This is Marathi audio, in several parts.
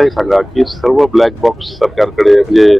आता सांगा की सर्व ब्लॅक बॉक्स सरकारकडे म्हणजे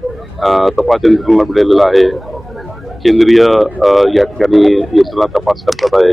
तपास यंत्रणा मिळालेला आहे. केंद्रीय या ठिकाणी यंत्रणा तपास करतात आहे.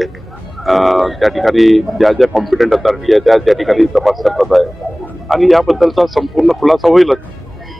त्या ठिकाणी ज्या ज्या कॉम्पिटंट अथॉरिटी आहे त्या त्या ठिकाणी तपास करतात आहे. आणि याबद्दलचा संपूर्ण खुलासा होईलच.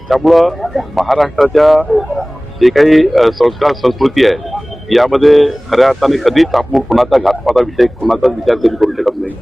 त्यामुळं महाराष्ट्राच्या जे काही संस्कार संस्कृती आहे यामध्ये खऱ्या अर्थाने कधीच आपण कुणाचा घातपाताविषयी कुणाचाच विचार कधी करू शकत नाही.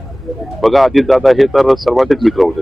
बघा अजितदादा हे तर सर्वांचेच मित्र होते.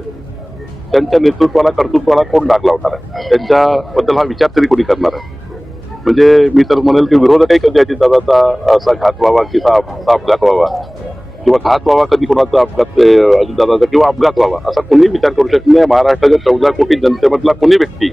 त्यांच्या नेतृत्वाला कर्तृत्वाला कोण डाग लावणार आहे? त्यांच्याबद्दल हा विचार तरी कोणी करणार आहे? म्हणजे मी तर म्हणेल की विरोधकही कधी अजितदादाचा असा घात व्हावा किंवा अपघात व्हावा? किंवा घात व्हावा कधी कोणाचा अपघात अं, अजितदादाचा किंवा अपघात व्हावा? असा कोणी विचार करू शकत नाही. महाराष्ट्राच्या चौदा कोटी जनतेमधला कोणी व्यक्ती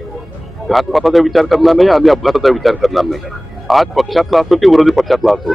घातपाताचा विचार करणार नाही आणि अपघाताचा विचार करणार नाही. आज पक्षातला असो की विरोधी पक्षातला असो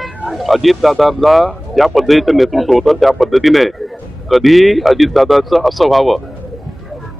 अजितदादाला ज्या पद्धतीचं नेतृत्व होतं त्या पद्धतीने कधी अजितदादाचं असं व्हावं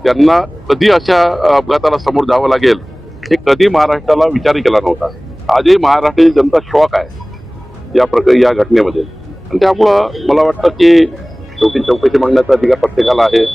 त्यांना कधी अशा अपघाताला समोर जावं लागेल हे कधी महाराष्ट्राला विचारही केला नव्हता. आजही महाराष्ट्राची जनता शॉक आहे या प्रकार या घटनेमध्ये. आणि त्यामुळं मला वाटतं की शेवटी चौकशी मागण्याचा अधिकार प्रत्येकाला आहे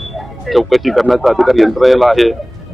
चौकशी करण्याचा अधिकार यंत्रणेला आहे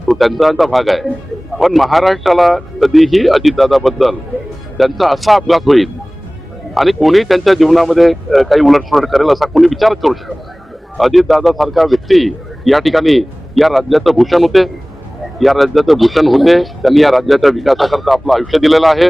तो त्यांचा भाग आहे. पण महाराष्ट्राला कधीही अजितदादाबद्दल त्यांचा असा अपघात होईल आणि कोणी त्यांच्या जीवनामध्ये काही उलटसुलट करेल असा कोणी विचार करू शकत अजितदादासारखा व्यक्ती या ठिकाणी या राज्याचं भूषण होते. या राज्याचं भूषण होते. त्यांनी या राज्याच्या विकासाकरता आपलं आयुष्य दिलेलं आहे.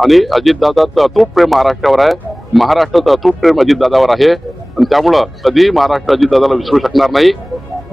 आणि अजितदादाचं अतूट प्रेम महाराष्ट्रावर आहे. महाराष्ट्राचं अतूट प्रेम अजितदादावर आहे. आणि त्यामुळं कधीही महाराष्ट्र अजितदादाला विसरू शकणार नाही.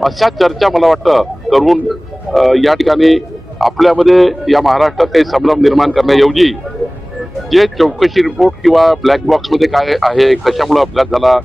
अशा चर्चा मला वाटतं करून या ठिकाणी आपल्यामध्ये या महाराष्ट्रात काही संभ्रम निर्माण करण्याऐवजी जे चौकशी रिपोर्ट किंवा ब्लॅक बॉक्समध्ये काय आहे कशामुळं अपघात झाला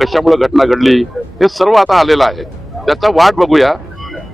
कशामुळं घटना घडली हे सर्व आता आलेलं आहे. त्याचा वाट बघूया.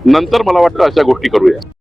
नंतर मला वाटतं अशा गोष्टी करूया.